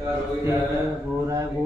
हो रहा है वो।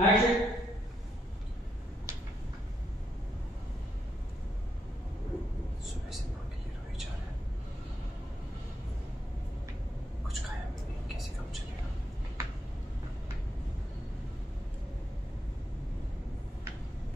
Action. सुबह से बहुत क्लियर जा रहा कुछ खाया भी नहीं। कैसे काम चलेगा?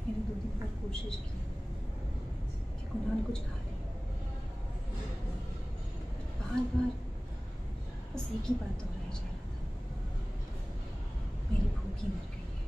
मैंने दो दिन बाद कोशिश की कि कुणाल कुछ खा ले। बार बार बस एक ही बात दोहराया जा रहा था। मेरी भूख ही मर गई है।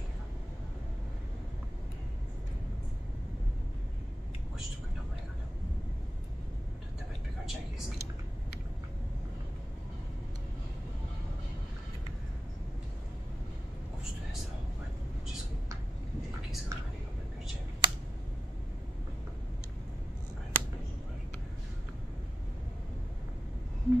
मेरे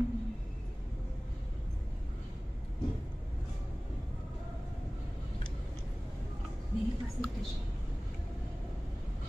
पास एक डिश है।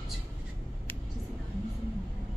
जिसे खाने से मिलता है।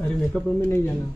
अरे मेकअप रूम में नहीं जाना।